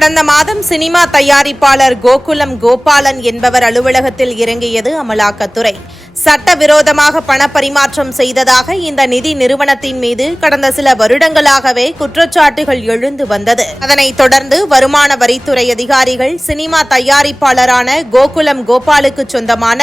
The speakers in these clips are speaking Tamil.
கடந்த மாதம் சினிமா தயாரிப்பாளர் கோகுலம் கோபாலன் என்பவர் அலுவலகத்தில் இறங்கியது அமலாக்கத்துறை. சட்டவிரோதமாக பணப்பரிமாற்றம் செய்ததாக இந்த நிதி நிறுவனத்தின் மீது கடந்த சில வருடங்களாகவே குற்றச்சாட்டுகள் எழுந்து வந்தது. அதனைத் தொடர்ந்து வருமான வரித்துறை அதிகாரிகள் சினிமா தயாரிப்பாளரான கோகுலம் கோபாலுக்கு சொந்தமான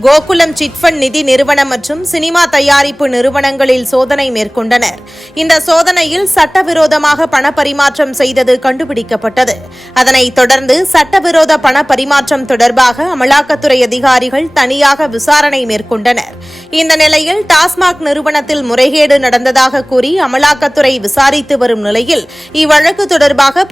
கோகுலம் சிட்ஃபண்ட் நிதி நிறுவனம் மற்றும் சினிமா தயாரிப்பு நிறுவனங்களில் சோதனை மேற்கொண்டனர். இந்த சோதனையில் சட்டவிரோதமாக பணப்பரிமாற்றம் செய்தது கண்டுபிடிக்கப்பட்டது. அதனைத் தொடர்ந்து சட்டவிரோத பண பரிமாற்றம் தொடர்பாக அமலாக்கத்துறை அதிகாரிகள் தனியாக விசாரணை மேற்கொண்டனர். இந்த நிலையில் டாஸ்மாக் நிறுவனத்தில் முறைகேடு நடந்ததாக கூறி அமலாக்கத்துறை விசாரித்து வரும் நிலையில் இவ்வழக்கு தொடர்பாக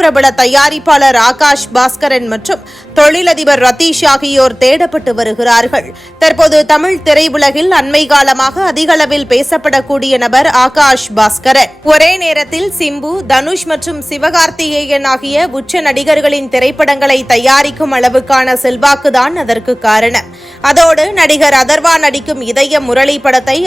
பிரபல தயாரிப்பாளர் ஆகாஷ் பாஸ்கரன் மற்றும் தொழிலதிபர் ரத்தீஷ் ஆகியோர் தேடப்பட்டு வருகிறார்கள். தற்போது தமிழ் திரையுலகில் அண்மை காலமாக அதிக அளவில் பேசப்படக்கூடிய நபர் ஆகாஷ் பாஸ்கரன். ஒரே நேரத்தில் சிம்பு தனுஷ் மற்றும் சிவகார்த்திகேயன் ஆகிய உச்ச நடிகர்களின் திரைப்படங்களை தயாரிக்கும் அளவுக்கான செல்வாக்குதான் அதற்கு காரணம். அதோடு நடிகர் அதர்வ நடிக்கும் இதய முரளி படத்தை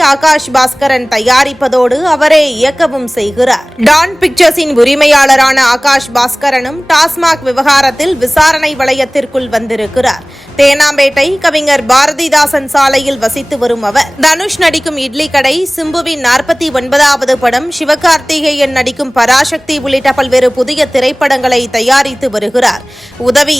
ஆகாஷ் பாஸ்கரன் தயாரிப்பதோடு அவரே இயக்கவும் செய்கிறார். டான் பிக்சர்ஸின் உரிமையாளரான ஆகாஷ் பாஸ்கரனும் டாஸ்மாக் விவகாரத்தில் விசாரணை வளையத்திற்குள் வந்திருக்கிறார். தேனாம்பேட்டை கவிஞர் பாரதிதாசன் சாலையில் வசித்து வரும் அவர் தனுஷ் நடிக்கும் இட்லி கடை சிம்புவின் நாற்பத்தி ஒன்பதாவது படம் சிவகார்த்திகேயன் நடிக்கும் பராசக்தி உள்ளிட்ட பல்வேறு புதிய திரைப்படங்களை தயாரித்து வருகிறார். உதவி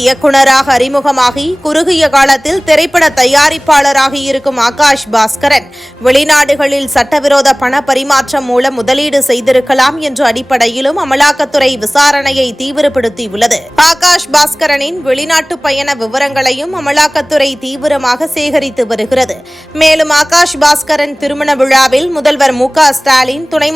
இயக்குநராக அறிமுகமாகி குறுகிய காலத்தில் திரைப்பட தயாரிப்பாளராக இருக்கும் ஆகாஷ் பாஸ்கரன். வெளிநாடுகளில் சட்டவிரோத பண பரிமாற்றம் மூலம் முதலீடு செய்திருக்கலாம் என்ற அடிப்படையிலும் அமலாக்கத்துறை விசாரணையை தீவிரப்படுத்தியுள்ளது. ஆகாஷ் பாஸ்கரனின் வெளிநாட்டு பயண விவரங்களையும் அமலாக்கத்துறை தீவிரமாக சேகரித்து வருகிறது. மேலும் ஆகாஷ் பாஸ்கரன் திருமண விழாவில் முதல்வர் மு ஸ்டாலின் துணை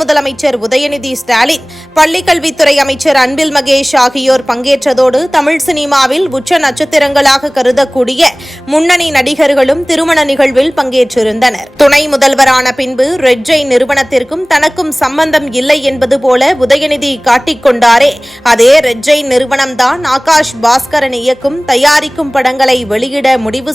முதலமைச்சர் உதயநிதி ஸ்டாலின் பள்ளிக்கல்வித்துறை அமைச்சர் அன்பில் மகேஷ் ஆகியோர் பங்கேற்றதோடு தமிழ் சினிமாவில் உச்ச நட்சத்திரங்களாக கருதக்கூடிய முன்னணி நடிகர்களும் திருமண நிகழ்வில் பங்கேற்றிருந்தனர். துணை முதல்வரான பின்பு ரெட்ஜை நிறுவனத்திற்கும் தனக்கும் சம்பந்தம் இல்லை என்பது போல உதயநிதி காட்டிக்கொண்டாரே அதே ரெட்ஜை நிறுவனம்தான் ஆகாஷ் பாஸ்கரன் இயக்கும் தயாரிக்கும் படங்களை வெளியிட முடிவு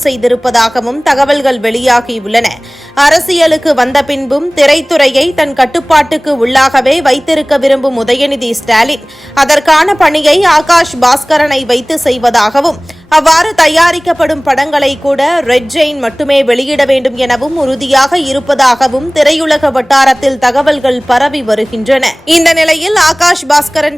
செய்திருப்பதாகவும் தகவல்கள் வெளியாகியுள்ளன. அரசியலுக்கு வந்த பின்பும் திரைத்துறையை தன் கட்டுப்பாட்டுக்கு உள்ளாகவே வைத்திருக்க விரும்பும் உதயநிதி ஸ்டாலின் அதற்கான பணியை ஆகாஷ் பாஸ்கரனை வைத்து செய்வதாகவும் அவ்வாறு தயாரிக்கப்படும் படங்களை கூட ரெட் ஜெயின் மட்டுமே வெளியிட வேண்டும் எனவும் உறுதியாக இருப்பதாகவும் திரையுலக வட்டாரத்தில் தகவல்கள் பரவி வருகின்றன. இந்த நிலையில் ஆகாஷ் பாஸ்கரன்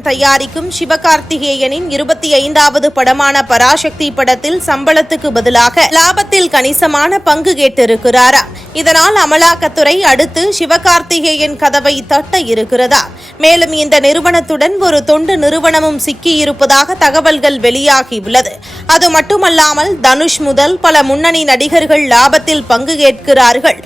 தயாரிக்கும் சிவகார்த்திகேயனின் இருபத்தி ஐந்தாவது படமான பராசக்தி படத்தில் சம்பளத்துக்கு பதிலாக லாபத்தில் கணிசமான பங்கு கேட்டிருக்கிறாராம் இதனால் அமலாக்கத்துறை அடுத்து சிவகார்த்திகேயன் கதவை தட்ட இருக்கிறதா? மேலும் இந்த நிறுவனத்துடன் ஒரு தொண்டு நிறுவனமும் சிக்கியிருப்பதாக தகவல்கள் வெளியாகியுள்ளது அது மட்டுமல்லாமல் தனுஷ் முதல் பல முன்னணி நடிகர்கள் லாபத்தில் பங்கு கேட்கிறார்கள்.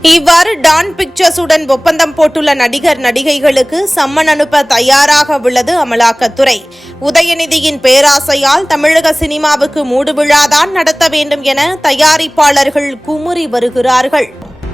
இவ்வாறு டான் பிக்சர்ஸுடன் ஒப்பந்தம் போட்டுள்ள நடிகர் நடிகைகளுக்கு சம்மன் அனுப்ப தயாராக உள்ளது அமலாக்கத்துறை. உதயநிதியின் பேராசையால் தமிழக சினிமாவுக்கு மூடுவிழாதான் நடத்த வேண்டும் என தயாரிப்பாளர்கள் குமுறி வருகிறார்கள்.